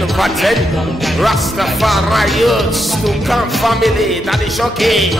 10 over 10. Rastafari youths to come family. That is shocking.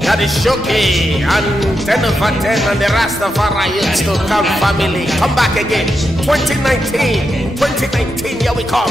That is shocking. And 10 over 10 and the Rastafari youths to come family. Come back again. 2019. 2019, here we come.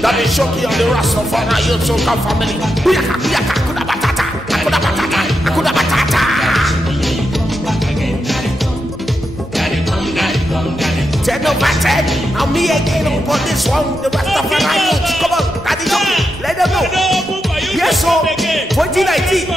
That is shocking on the Rastafari youths Tunkan family. Buyaka, buyaka, akuda batata. Akuda batata. Akuda batata. Ten over ten. Now me again on this one. The Rastafari youths. Come on, Daddy Jockey. Let them know. Yes, so 2019.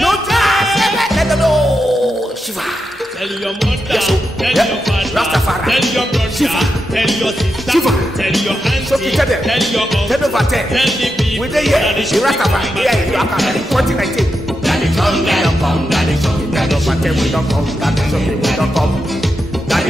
No time. Let them know. Shiva. Tell your mother, Yes, tell Yeah. your father, Rastafari. tell your brother, Shiva. tell your sister, Shiva. tell your auntie, So tell them. tell your uncle, Ten over ten. tell the people We dey here. The Rastafari. Yeah, you are coming. 2019. Daddy we don't come. Daddy Jockey, ten over ten. We don't come. Daddy we don't come.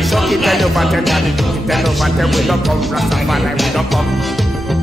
Showkey, ten over ten. Daddy Showkey, ten over ten. We don't come. Rastafari, we don't come.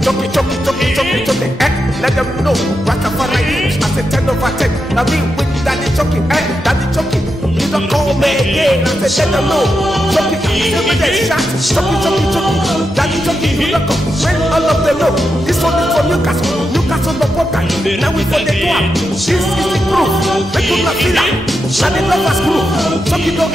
Showkey, jockey, jockey, jockey, jockey. Eh, let them know. Rastafari, I say ten over ten. Now me with Daddy Showkey. Eh, Daddy Showkey. You don't call me again. I say let them know. Showkey, say with the shot. Showkey, jockey, jockey. Daddy Showkey, you don't come. When all of them know. This one is for Newcastle. Newcastle, no water. Now we for the club. This is the proof. Make you not feel it. Now the lovers group. Showkey don't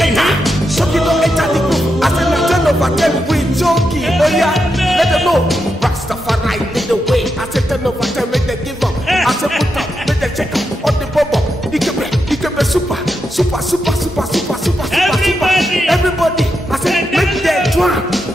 enter. Jockey don't enter the group. I say na ten over ten with Jockey. Oh yeah, let them know. Rastafari lead the way. I say ten over ten, make them give up. I say put up, make them check up on the bubble. Ikebe, Ikebe super, super, super, super, super, super, super, super. Everybody. Everybody, I say make them.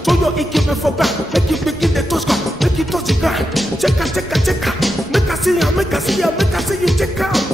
Throw your Ikebe for back, make you begin the touch ground, make you touch the ground. Check out, check out, check out. Make I see ya, make I see ya, make I see you check out.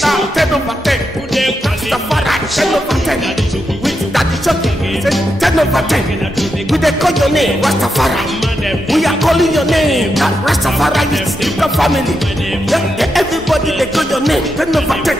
Ten over ten. Daddy Showkey. We dey call your name, Rastafari. We are calling your name, Rastafari is family. Everybody they call your name, ten over ten.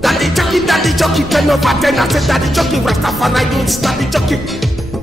Daddy Showkey, Daddy Showkey, ten over ten. I said Daddy Showkey, Rastafari, it's Daddy Showkey.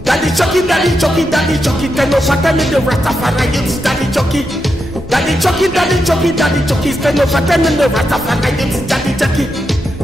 Daddy Showkey, Daddy Showkey, Daddy Showkey, ten over ten. The Rastafari, it's Daddy Showkey. Daddy Showkey, Daddy Showkey, Daddy Showkey, ten over ten. And the Rastafari, it's Daddy Showkey.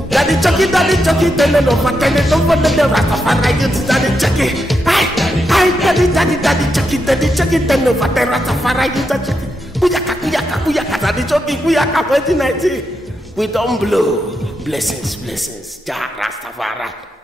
Daddy Showkey, Daddy Showkey, ten over ten. And over the Rastafari, it's Daddy Showkey. Hi, hi, Daddy, Daddy, Daddy Showkey, Daddy Showkey, ten over ten. Rastafari, it's Daddy Showkey. Kuyaka, kuyaka, kuyaka, Daddy Showkey, kuyaka, 2019. We don't blow. Blessings, blessings. Jah Rastafari.